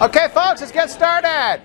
Okay, folks, let's get started.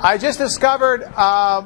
I just discovered uh,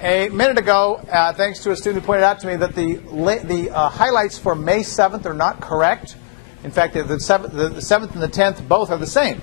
a minute ago, uh, thanks to a student who pointed out to me, that the, the uh, highlights for May 7th are not correct. In fact, the 7th, the 7th and the 10th both are the same.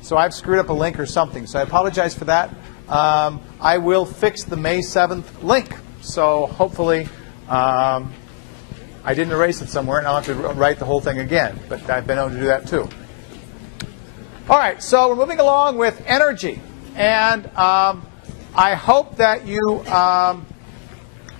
So I've screwed up a link or something. So I apologize for that. Um, I will fix the May 7th link. So hopefully um, I didn't erase it somewhere, and I'll have to write the whole thing again. But I've been able to do that too. All right, so we're moving along with energy. And um, I hope that you um,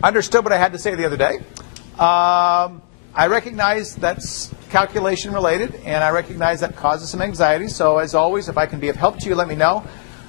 understood what I had to say the other day. Um, I recognize that's calculation related, and I recognize that causes some anxiety. So, as always, if I can be of help to you, let me know.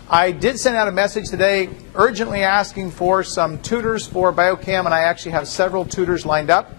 I did send out a message today urgently asking for some tutors for biochem, and I actually have several tutors lined up.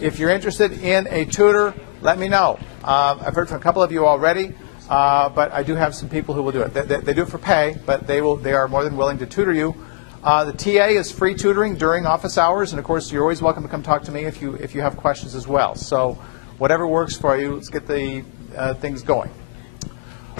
If you're interested in a tutor, let me know. Uh, I've heard from a couple of you already, uh, but I do have some people who will do it. They, they, they, do it for pay, but they will. They are more than willing to tutor you. Uh, the TA is free tutoring during office hours, and of course, you're always welcome to come talk to me if you if you have questions as well. So, whatever works for you, let's get the uh, things going.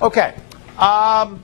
Okay. Um,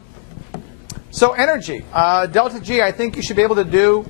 so energy, uh, delta G, I think you should be able to do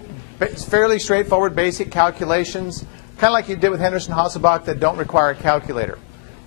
fairly straightforward basic calculations kind of like you did with Henderson Hasselbalch that don't require a calculator.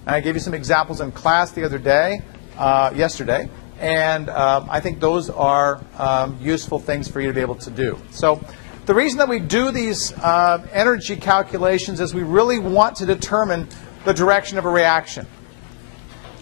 And I gave you some examples in class the other day, uh, yesterday, and um, I think those are um, useful things for you to be able to do. So the reason that we do these uh, energy calculations is we really want to determine the direction of a reaction.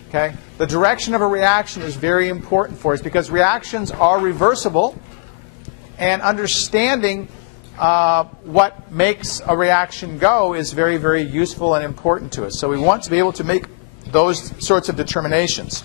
Okay? The direction of a reaction is very important for us because reactions are reversible, and understanding uh, what makes a reaction go is very, very useful and important to us. So we want to be able to make those sorts of determinations.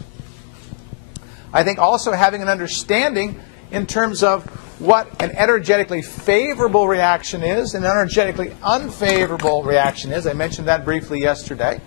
I think also having an understanding in terms of what an energetically favorable reaction is and an energetically unfavorable reaction is. I mentioned that briefly yesterday.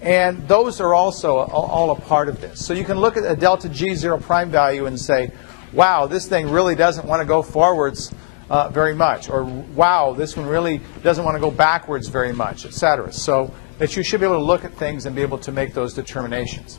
And those are also all a part of this. So you can look at a delta G zero prime value and say, wow, this thing really doesn't want to go forwards uh, very much, or wow, this one really doesn't want to go backwards very much, etc. So that you should be able to look at things and be able to make those determinations.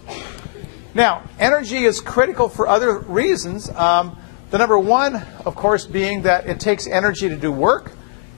Now, energy is critical for other reasons. Um, the number one, of course, being that it takes energy to do work.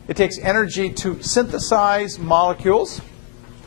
It takes energy to synthesize molecules.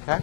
Okay?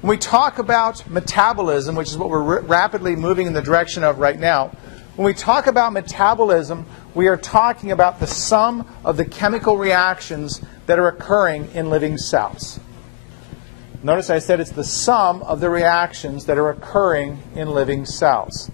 When we talk about metabolism, which is what we're rapidly moving in the direction of right now, when we talk about metabolism, we are talking about the sum of the chemical reactions that are occurring in living cells. Notice I said it's the sum of the reactions that are occurring in living cells.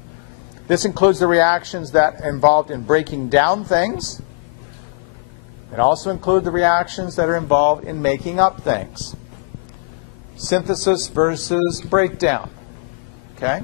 This includes the reactions that are involved in breaking down things. It also includes the reactions that are involved in making up things. Synthesis versus breakdown. Okay?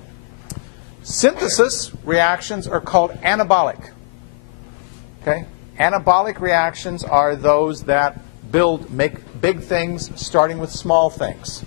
Synthesis reactions are called anabolic. Okay? Anabolic reactions are those that build, make big things starting with small things.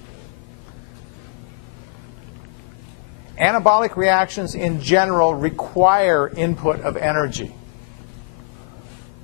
Anabolic reactions in general require input of energy.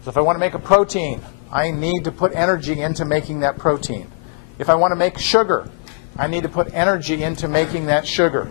So if I want to make a protein, I need to put energy into making that protein. If I want to make sugar, I need to put energy into making that sugar.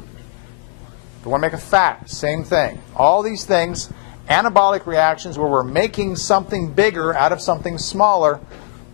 If I want to make a fat, same thing. All these things Anabolic reactions, where we're making something bigger out of something smaller,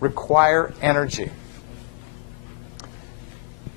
require energy.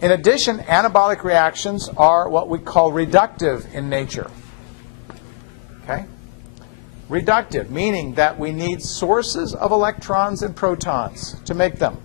In addition, anabolic reactions are what we call reductive in nature. Okay? Reductive, meaning that we need sources of electrons and protons to make them.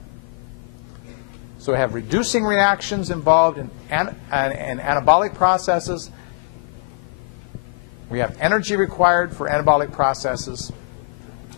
So we have reducing reactions involved in, an, in anabolic processes we have energy required for anabolic processes.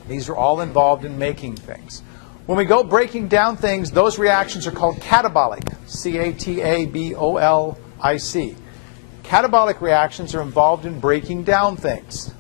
These are all involved in making things. When we go breaking down things, those reactions are called catabolic. C A T A B O L I C. Catabolic reactions are involved in breaking down things.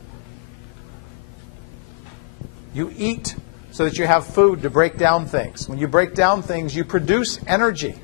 You eat so that you have food to break down things. When you break down things, you produce energy.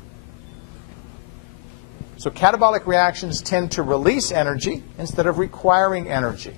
So catabolic reactions tend to release energy instead of requiring energy.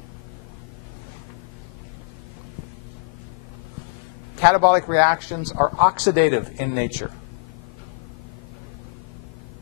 Catabolic reactions are oxidative in nature,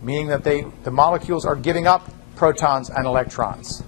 meaning that they, the molecules are giving up protons and electrons.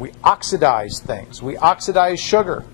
We oxidize things. We oxidize sugar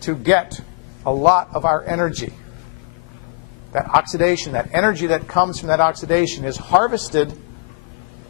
to get a lot of our energy. That oxidation, that energy that comes from that oxidation is harvested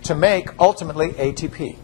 to make ultimately ATP.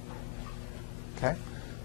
Okay?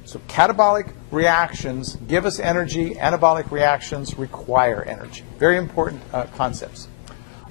So catabolic reactions give us energy, anabolic reactions require energy. Very important uh, concepts.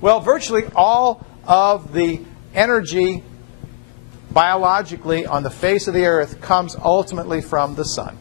Well, virtually all of the energy biologically on the face of the earth comes ultimately from the sun.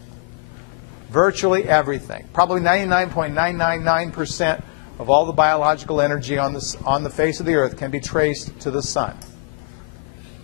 Virtually everything. Probably 99.999% of all the biological energy on the, on the face of the earth can be traced to the sun.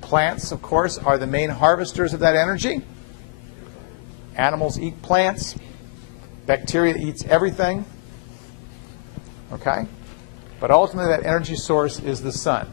Plants, of course, are the main harvesters of that energy. Animals eat plants. Bacteria eats everything. Okay? But ultimately, that energy source is the sun.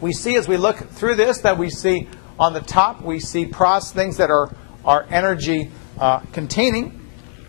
We see as we look through this that we see on the top, we see pros things that are, are energy uh, containing.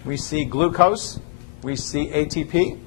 We see glucose. We see ATP.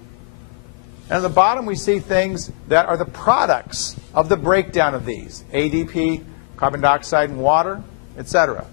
And at the bottom, we see things that are the products of the breakdown of these ADP, carbon dioxide and water, etc.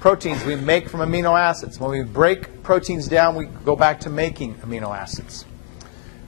Proteins we make from amino acids. When we break proteins down, we go back to making amino acids.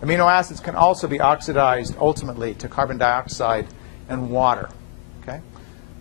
Amino acids can also be oxidized ultimately to carbon dioxide and water. Okay?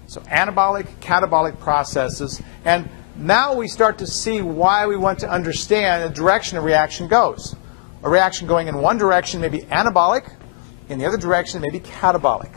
So anabolic, catabolic processes. And now we start to see why we want to understand the direction a reaction goes. A reaction going in one direction may be anabolic, in the other direction may be catabolic.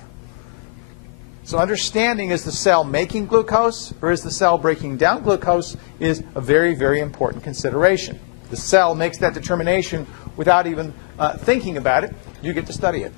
So understanding is the cell making glucose or is the cell breaking down glucose is a very, very important consideration. The cell makes that determination without even uh, thinking about it. You get to study it.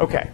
Okay.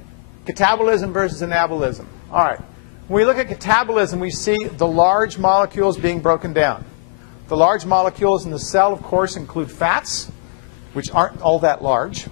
Catabolism versus anabolism. All right. When we look at catabolism, we see the large molecules being broken down. The large molecules in the cell, of course, include fats, which aren't all that large.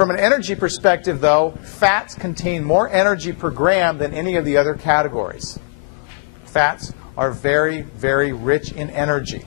From an energy perspective, though, fats contain more energy per gram than any of the other categories. Fats are very, very rich in energy.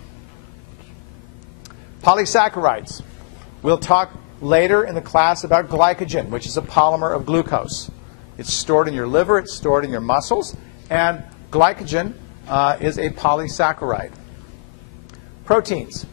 Polysaccharides. We'll talk later in the class about glycogen, which is a polymer of glucose. It's stored in your liver, it's stored in your muscles, and glycogen uh, is a polysaccharide. Proteins.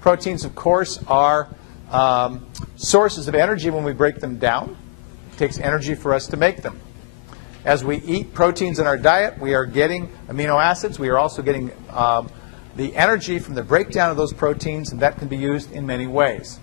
Proteins, of course, are um, sources of energy when we break them down. It takes energy for us to make them. As we eat proteins in our diet, we are getting amino acids. We are also getting um, the energy from the breakdown of those proteins, and that can be used in many ways.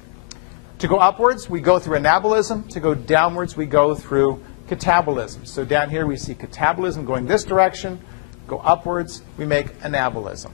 To go upwards, we go through anabolism. To go downwards, we go through catabolism. So down here, we see catabolism going this direction. Go upwards, we make anabolism.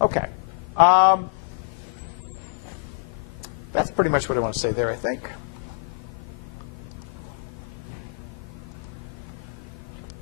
Okay. Um, that's pretty much what I want to say there, I think.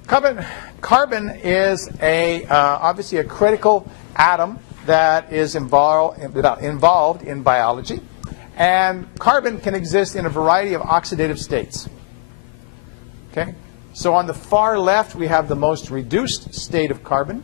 Carbon, carbon is a, uh, obviously a critical atom that is involved, involved in biology. And carbon can exist in a variety of oxidative states. Okay? So on the far left, we have the most reduced state of carbon.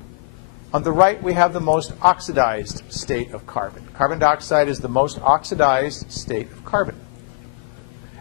On the right, we have the most oxidized state of carbon. Carbon dioxide is the most oxidized state of carbon.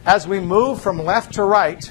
As we move from left to right,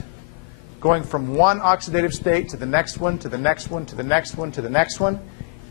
going from one oxidative state to the next one, to the next one, to the next one, to the next one,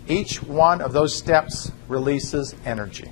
each one of those steps releases energy.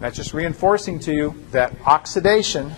That's just reinforcing to you that oxidation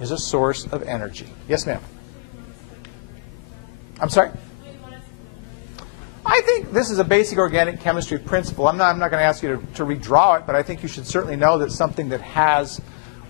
is a source of energy. Yes, ma'am. I'm sorry? I think this is a basic organic chemistry principle. I'm not, I'm not going to ask you to, to redraw it, but I think you should certainly know that something that has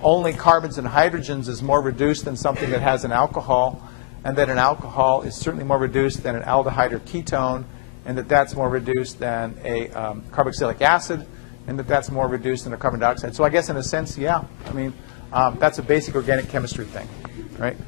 only carbons and hydrogens is more reduced than something that has an alcohol, and that an alcohol is certainly more reduced than an aldehyde or ketone, and that that's more reduced than a um, carboxylic acid, and that that's more reduced than a carbon dioxide. So I guess in a sense, yeah, I mean, um, that's a basic organic chemistry thing, right?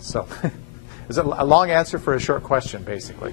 So it's a long answer for a short question, basically.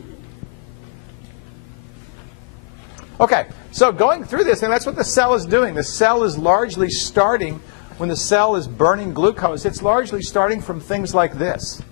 Okay, so going through this, and that's what the cell is doing. The cell is largely starting when the cell is burning glucose, it's largely starting from things like this.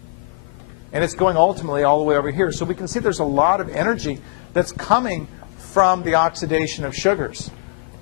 And it's going ultimately all the way over here. So we can see there's a lot of energy that's coming from the oxidation of sugars.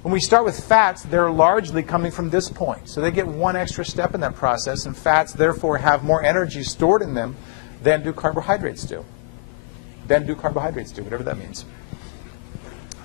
When we start with fats, they're largely coming from this point. So they get one extra step in that process, and fats therefore have more energy stored in them than do carbohydrates do. Than do carbohydrates do, whatever that means.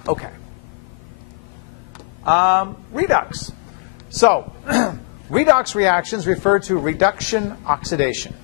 Okay. Um, redox. So, redox reactions refer to reduction oxidation.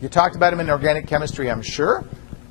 You talked about them in organic chemistry, I'm sure.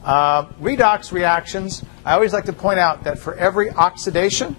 Uh, redox reactions, I always like to point out that for every oxidation,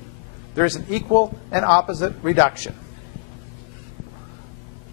there is an equal and opposite reduction.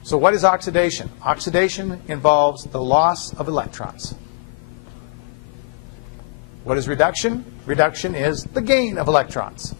So what is oxidation? Oxidation involves the loss of electrons. What is reduction? Reduction is the gain of electrons.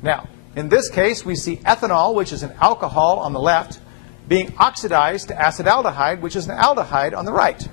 Now, in this case, we see ethanol, which is an alcohol on the left, being oxidized to acetaldehyde, which is an aldehyde on the right.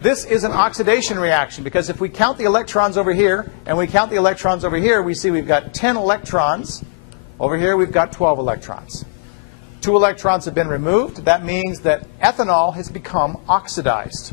This is an oxidation reaction because if we count the electrons over here and we count the electrons over here, we see we've got 10 electrons. Over here, we've got 12 electrons. Two electrons have been removed. That means that ethanol has become oxidized.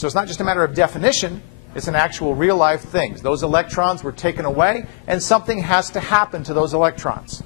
So it's not just a matter of definition, it's an actual real life thing. Those electrons were taken away, and something has to happen to those electrons.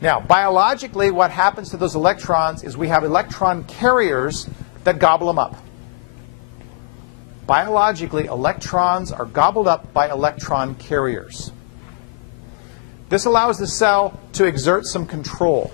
Now, biologically, what happens to those electrons is we have electron carriers that gobble them up. Biologically, electrons are gobbled up by electron carriers. This allows the cell to exert some control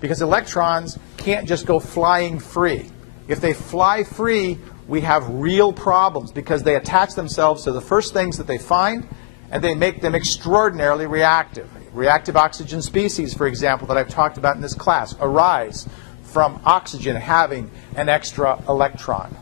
because electrons can't just go flying free. If they fly free, we have real problems because they attach themselves to the first things that they find and they make them extraordinarily reactive. Reactive oxygen species, for example, that I've talked about in this class, arise from oxygen having an extra electron.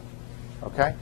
Okay?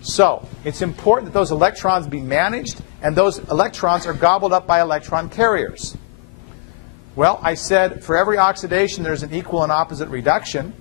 So, it's important that those electrons be managed, and those electrons are gobbled up by electron carriers. Well, I said for every oxidation there's an equal and opposite reduction.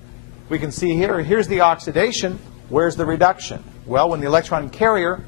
We can see here, here's the oxidation, where's the reduction? Well, when the electron carrier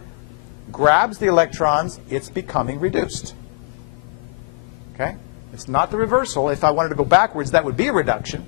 grabs the electrons, it's becoming reduced. Okay? It's not the reversal. If I wanted to go backwards, that would be a reduction.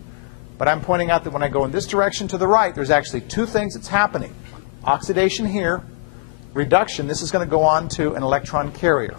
But I'm pointing out that when I go in this direction to the right, there's actually two things that's happening. Oxidation here, reduction. This is going to go on to an electron carrier.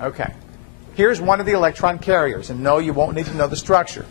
Okay. Here's one of the electron carriers. And no, you won't need to know the structure.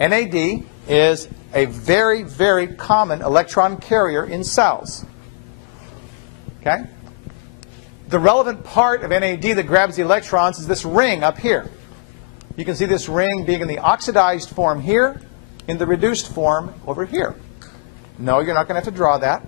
NAD is a very, very common electron carrier in cells. Okay? The relevant part of NAD that grabs the electrons is this ring up here. You can see this ring being in the oxidized form here, in the reduced form over here. No, you're not going to have to draw that.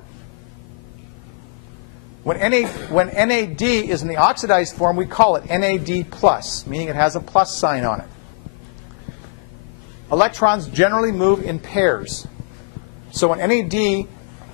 When, NA, when NAD is in the oxidized form, we call it NAD+, plus, meaning it has a plus sign on it. Electrons generally move in pairs. So when NAD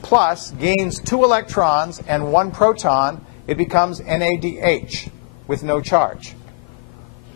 plus gains two electrons and one proton, it becomes NADH with no charge.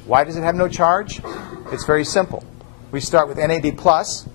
Why does it have no charge? It's very simple. We start with NAD plus.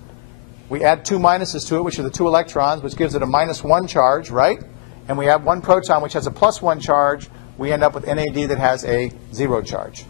We add two minuses to it, which are the two electrons, which gives it a minus one charge, right? And we have one proton, which has a plus one charge. We end up with NAD that has a zero charge.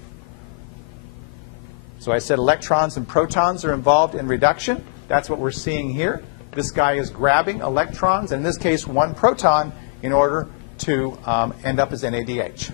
So I said electrons and protons are involved in reduction. That's what we're seeing here. This guy is grabbing electrons, and in this case one proton, in order to um, end up as NADH.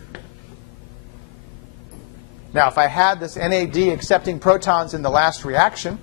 Now, if I had this NAD accepting protons in the last reaction,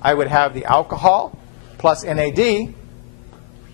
I would have the alcohol plus NAD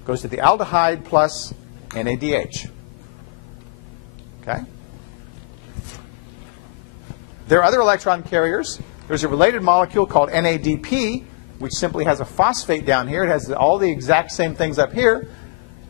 goes to the aldehyde plus NADH. Okay? There are other electron carriers. There's a related molecule called NADP, which simply has a phosphate down here. It has all the exact same things up here.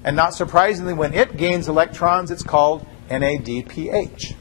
And not surprisingly, when it gains electrons, it's called NADPH.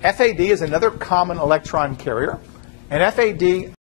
FAD is another common electron carrier. And FAD